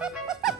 ha ha ha